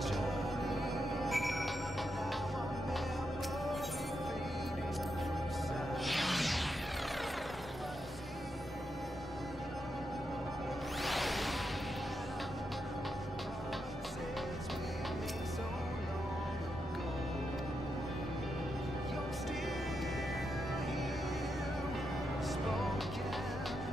Joe.